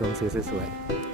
ดอสวย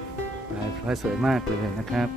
ๆลายพระสวยมากเลยนะครับ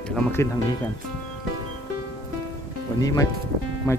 เดี๋ยวเรามาขึ้นทางนี้กัน วันนี้มามา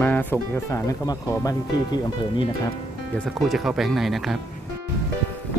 มาส่งเอกสารแล้วก็มาขอบ้านที่ที่อำเภอนี้นะครับ เดี๋ยวสักครู่จะเข้าไปข้างในนะครับ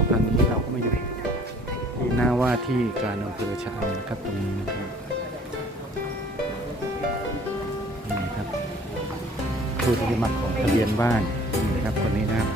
ตอนนี้เราก็มาอยู่ที่หน้าว่าที่การอำเภอชะอำนะครับตรงนี้นะครับนี่ครับผู้ที่จะมาของทะเบียนบ้าน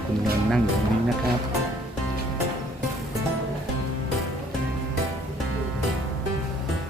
คุณเงินนั่งอยู่ตรงนี้นะครับ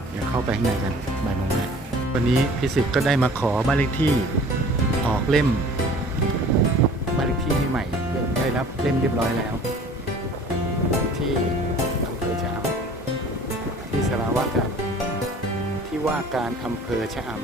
เดี๋ยวเข้าไปข้างในกันบ่ายโมงแล้ววันนี้พิสิทธิ์ก็ได้มาขอบ้านเลขที่ออกเล่มบ้านเลขที่ใหม่ได้รับเล่มเรียบร้อยแล้ว ที่อำเภอชะอำที่สารวัตรการที่ว่าการอำเภอชะอำ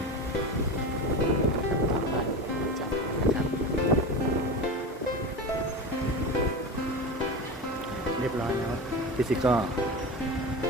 เรียบร้อยแล้วพิสิทธิ์ก็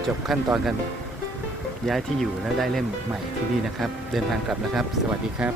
จบขั้นตอนกันย้ายที่อยู่แล้วได้เล่มใหม่ที่นี่นะครับ เดินทางกลับนะครับ สวัสดีครับ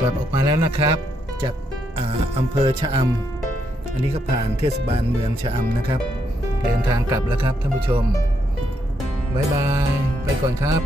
กลับออกมาแล้วนะครับ จากอาอำเภอชะอำอันนี้ก็ผ่านเทศบาลเมืองชะอำนะครับ เดินทางกลับแล้วครับท่านผู้ชมบายบาย ไปก่อนครับ